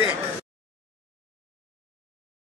sick.